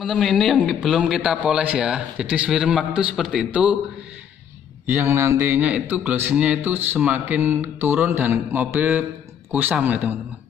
Teman-teman ini yang belum kita poles ya. Jadi swirmak itu seperti itu. Yang nantinya itu glossinya itu semakin turun dan mobil kusam ya teman-teman.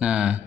Nah,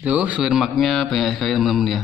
itu swirmaknya banyak sekali teman-teman ya.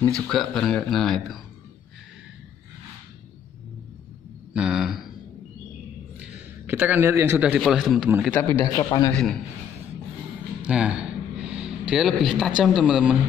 Ini juga barang nah itu. Nah, kita akan lihat yang sudah dipoles teman-teman. Kita pindah ke panel sini. Nah, dia lebih tajam teman-teman.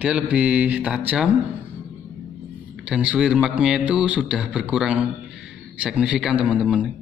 Dia lebih tajam dan swirmaknya itu sudah berkurang signifikan teman-teman.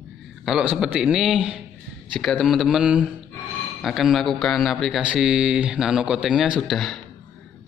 Kalau seperti ini jika teman-teman akan melakukan aplikasi nano coatingnya sudah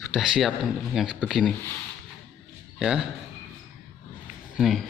sudah siap teman-teman yang begini. Ya. Nih